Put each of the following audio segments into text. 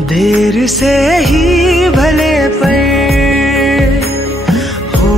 देर से ही भले पर हो,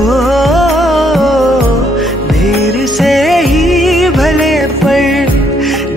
देर से ही भले पर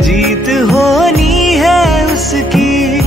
जीत होनी है उसकी,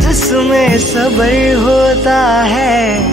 जिसमें सबर होता है।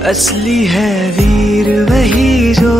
असली है वीर वही जो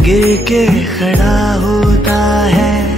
गिर के खड़ा होता है।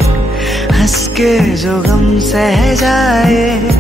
हंस के जो गम सह जाए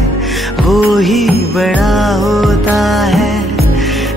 वो ही बड़ा होता है,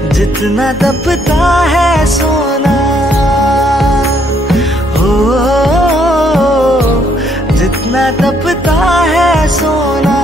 जितना तपता है सोना। हो, जितना तपता है सोना,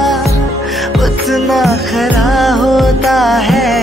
उतना खरा होता है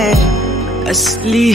असली